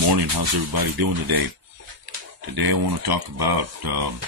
morning. How's everybody doing today? Today I want to talk about um,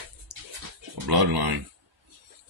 a bloodline.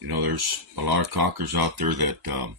You know, there's a lot of cockers out there that, um,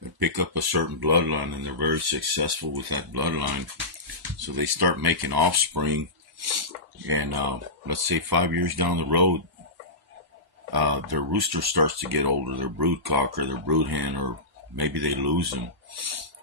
that pick up a certain bloodline and they're very successful with that bloodline. So they start making offspring, and uh, let's say five years down the road, uh, their rooster starts to get older, their brood cock or their brood hen, or maybe they lose them.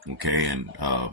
Okay, and uh,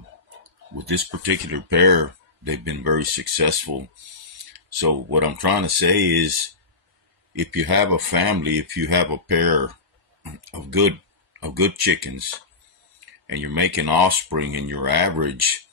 with this particular pair, they've been very successful. So what I'm trying to say is, if you have a family, if you have a pair of good of good chickens, and you're making offspring, and your average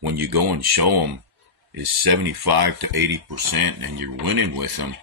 when you go and show them is 75 to 80 percent, and you're winning with them,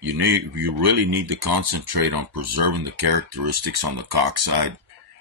you need you really need to concentrate on preserving the characteristics on the cock side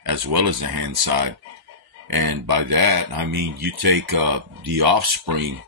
as well as the hen side and by that, I mean you take uh, the offspring,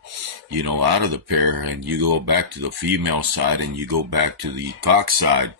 you know, out of the pair and you go back to the female side and you go back to the cock side.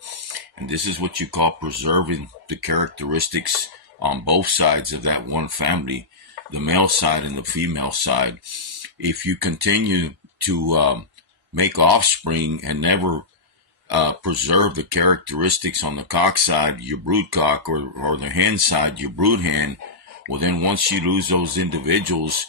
And this is what you call preserving the characteristics on both sides of that one family, the male side and the female side. If you continue to um, make offspring and never uh, preserve the characteristics on the cock side, your brood cock, or, or the hen side, your brood hen, well, then once you lose those individuals,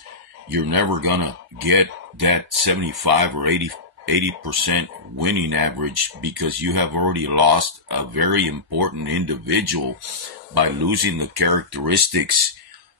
you're never going to get that 75 or 80, 80% winning average because you have already lost a very important individual by losing the characteristics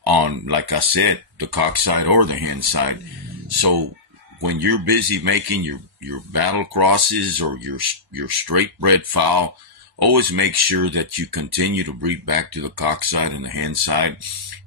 on, like I said, the cock side or the hen side. So when you're busy making your, your battle crosses or your, your straight bred fowl, always make sure that you continue to breed back to the cock side and the hen side.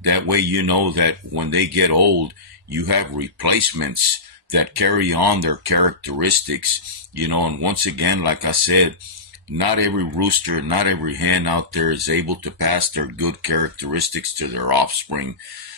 That way you know that when they get old, you have replacements that carry on their characteristics, you know, and once again, like I said, not every rooster, not every hen out there is able to pass their good characteristics to their offspring.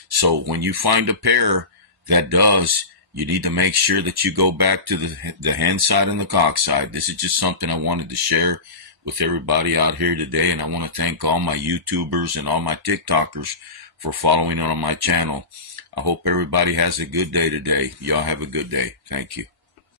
So when you find a pair that does, you need to make sure that you go back to the, the hen side and the cock side. This is just something I wanted to share with everybody out here today. And I want to thank all my YouTubers and all my TikTokers for following on my channel. I hope everybody has a good day today. Y'all have a good day. Thank you.